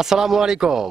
আসসালামু আলাইকুম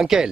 আঙ্কেল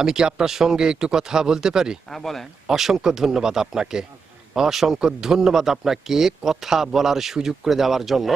আমি কি আপনার সঙ্গে একটু কথা বলতে পারি? হ্যাঁ অসংখ্য ধন্যবাদ আপনাকে। অসংখ্য ধন্যবাদ আপনাকে কথা বলার সুযোগ করে দেওয়ার জন্য।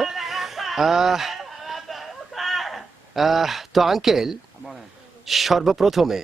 তো আঙ্কেল সর্বপ্রথমে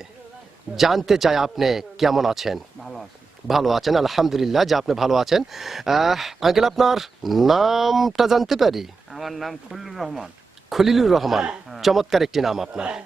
জানতে চাই আপনি কেমন আছেন? ভালো আছি। ভালো আছেন আলহামদুলিল্লাহ যে আপনি ভালো আছেন। আঙ্কেল আপনার নামটা জানতে পারি? আমার নাম খুল্লুর রহমান। খলিলুর রহমান চমৎকার একটি নাম আপনার।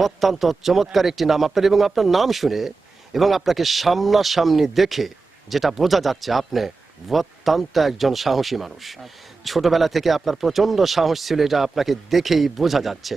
অত্যন্ত চমৎকার একটি নাম আপনার এবং আপনার নাম শুনে এবং আপনাকে সামনাসামনি দেখে যেটা বোঝা যাচ্ছে আপনি অত্যন্ত একজন সাহসী মানুষ। ছোটবেলা থেকে আপনার প্রচণ্ড সাহস ছিল এটা আপনাকে দেখেই বোঝা যাচ্ছে।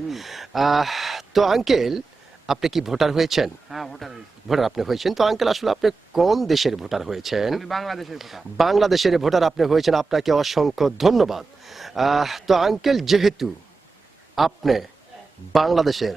আহ, তো আঙ্কেল আপনি কি ভোটার হয়েছেন? হ্যাঁ ভোটার আপনি হয়েছেন। তো আঙ্কেল আসলে আপনি কোন দেশের ভোটার হয়েছেন? বাংলাদেশের ভোটার। বাংলাদেশের ভোটার আপনি হয়েছেন। আপনাকে অসংখ্য ধন্যবাদ। তো আঙ্কেল যেহেতু আপনি বাংলাদেশের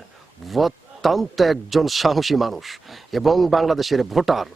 অত্যন্ত একজন সাহসী মানুষ এবং বাংলাদেশের ভোটার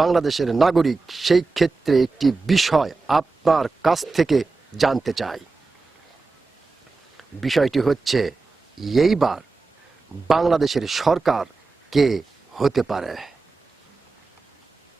বাংলাদেশের নাগরিক সেই ক্ষেত্রে একটি বিষয় আপনার কাছ থেকে জানতে চাই। বিষয়টি হচ্ছে এইবার বাংলাদেশের সরকার কে হতে পারে।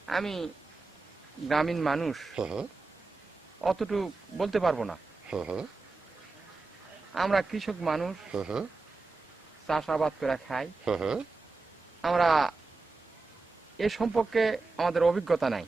আমি গ্রামীণ মানুষ হুম অতটুকু বলতে পারব না। হুম আমরা কৃষক মানুষ চাষাবাদ করে খাই। হুম আমরা এ সম্পর্কে আমাদের অভিজ্ঞতা নাই।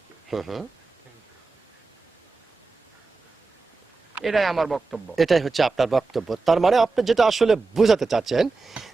এটাই আমার বক্তব্য। এটাই হচ্ছে আপনার বক্তব্য। তার মানে আপনি যেটা আসলে বোঝাতে চাচ্ছেন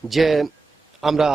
যে আমরা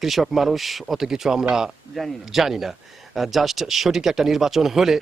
কৃষক মানুষ অত কিছু আমরা জানি না। জাস্ট সঠিক একটা নির্বাচন হলে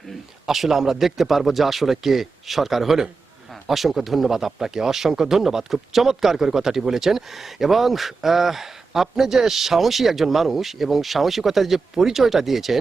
আসলে আমরা দেখতে পারব যে আসলে কে সরকার হলো। হ্যাঁ। অসংখ্য ধন্যবাদ আপনাকে। অসংখ্য ধন্যবাদ। খুব চমৎকার করে কথাটি বলেছেন। এবং আহ, আপনি যে সাহসী একজন মানুষ এবং সাহসিকতার যে পরিচয়টা দিয়েছেন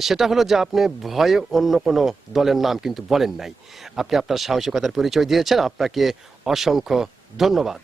সেটা হলো যে আপনি ভয়ে অন্য কোনো দলের নাম কিন্তু বলেন নাই। আপনি আপনার সাহসিকতার পরিচয় দিয়েছেন। আপনাকে অসংখ্য ধন্যবাদ।